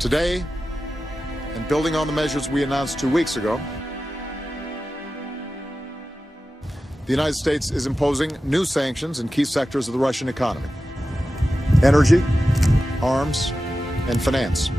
Today, and building on the measures we announced two weeks ago, the United States is imposing new sanctions in key sectors of the Russian economy energy, arms, and finance.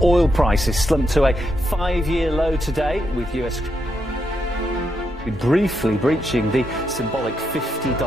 Oil prices slumped to a five-year low today, with US briefly breaching the symbolic $50.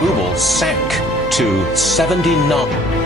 Ruble sank to 79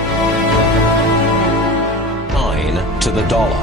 to the dollar.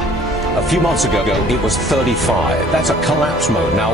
A few months ago, it was 35. That's a collapse mode. Now,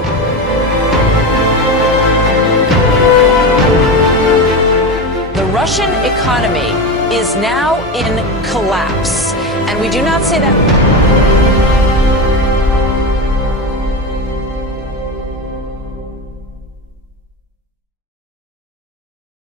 Russian economy is now in collapse. And we do not say that.